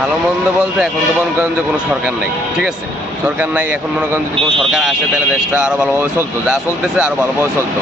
ভালো মন্দ বলতে এখন তো মনে করেন যে কোনো সরকার নাই ঠিক আছে? সরকার নাই এখন মনে করেন যদি কোনো সরকার আসে তাহলে দেশটা আরও ভালোভাবে চলতো। যা চলতেছে আরও ভালোভাবে চলতো।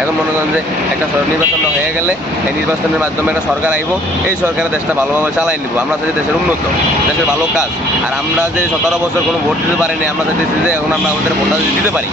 এখন মনে করেন যে একটা নির্বাচন হয়ে গেলে এই নির্বাচনের মাধ্যমে একটা সরকার আইব এই সরকারের দেশটা ভালোভাবে চালাই নিব। আমরা চাই দেশের উন্নত দেশের ভালো কাজ। আর আমরা যে সতেরো বছর কোনো ভোট দিতে পারিনি আমরা চাইতেছি যে এখন আমরা আমাদের ভোটটা দিতে পারি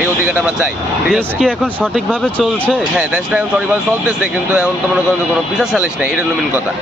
এই অধিকারটা আমরা চাই দেশ কি এখন সঠিকভাবে চলছে? হ্যাঁ দেশটা এখন সঠিকভাবে চলতেছে কিন্তু এখন তো মনে করেন যে কোনো বিচার সালিশ নাই এটা হলো মেন কথা।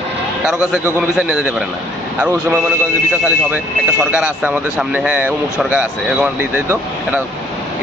কারও কাছে কেউ কোনো বিচার নিয়ে যেতে পারে না। আর ওই সময় মনে করেন যে বিচার সালিশ হবে একটা সরকার আছে আমাদের সামনে হ্যাঁ অমুক সরকার আছে এরকম একটা দিতে তো একটা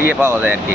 ইয়ে পাওয়া যায় আর কি।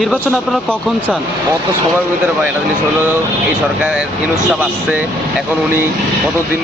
নির্বাচন আপনারা কখন চান? কত সময়ের ভিতরে ভাই একটা জিনিস হলো এই সরকারের ইনুসাব আসছে এখন উনি কতদিন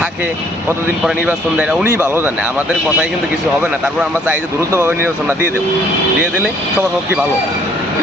থাকে কতদিন পরে নির্বাচন দেয় এটা উনিই ভালো জানে। আমাদের কথাই কিন্তু কিছু হবে না তারপর আমরা চাই যে দ্রুতভাবে নির্বাচনটা দিয়ে দেবো। দিয়ে দিলে সবার পক্ষে ভালো।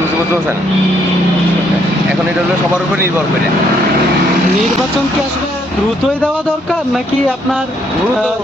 বুঝতে বুঝতে পারছেন? এখন এটা হলো সবার উপর নির্ভর করে। নির্বাচন কি আসলে দ্রুতই দেওয়া দরকার? নাকি আপনার।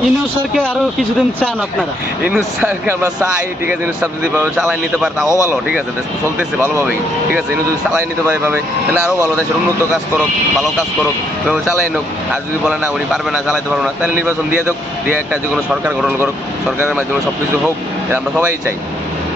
ইনু স্যারকে আরও কিছুদিন চান আপনারা? ইনুস স্যারকে আমরা চাই ঠিক আছে ইনুস স্যার যদি ভাবে চালাই নিতে পারে তাও ভালো ঠিক আছে দেশ চলতেছে ভালোভাবেই ঠিক আছে ইনু যদি চালাই নিতে পারে ভাবে তাহলে আরও ভালো দেশের উন্নত কাজ করুক ভালো কাজ করুক এভাবে চালাই নোক। আর যদি বলে না উনি পারবে না চালাইতে পারব না তাহলে নির্বাচন দিয়ে দেখ দিয়ে একটা যে কোনো সরকার গঠন করুক সরকারের মাধ্যমে সব কিছু হোক আমরা সবাই চাই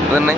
বুঝলেন নাই?